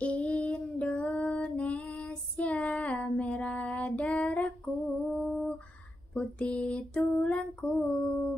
Indonesia merah darahku Putih tulangku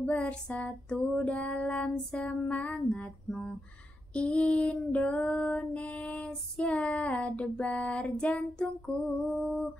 bersatu dalam semangatmu. Indonesia debar jantungku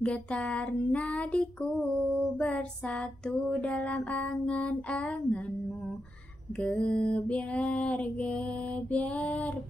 Getar nadiku bersatu dalam angan-anganmu. Gebiar-gebiar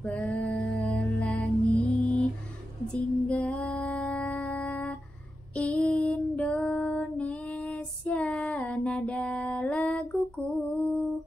nada laguku.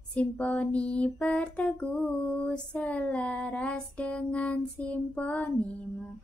Simponi perteguh selaras dengan simponimu.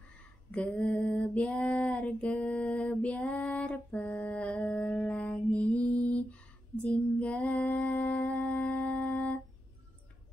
Gebiar, gebiar pelangi jingga.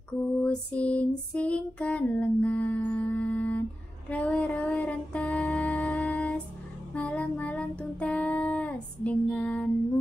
Ku sing-singkan lengan Rawe-rawe rentas Malang-malang tuntas denganmu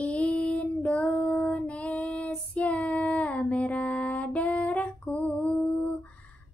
Indonesia merah darahku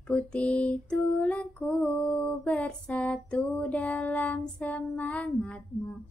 Putih tulangku bersatu dalam semangatmu.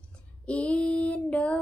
Indonesia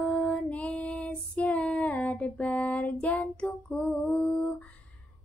debar jantungku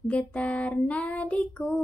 Getar nadiku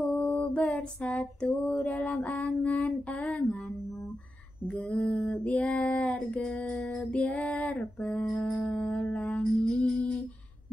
bersatu dalam angan-anganmu. Gebiar, gebiar pelangi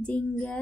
jingga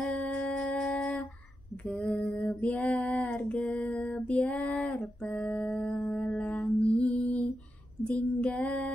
Gebiar, gebiar pelangi. Jingga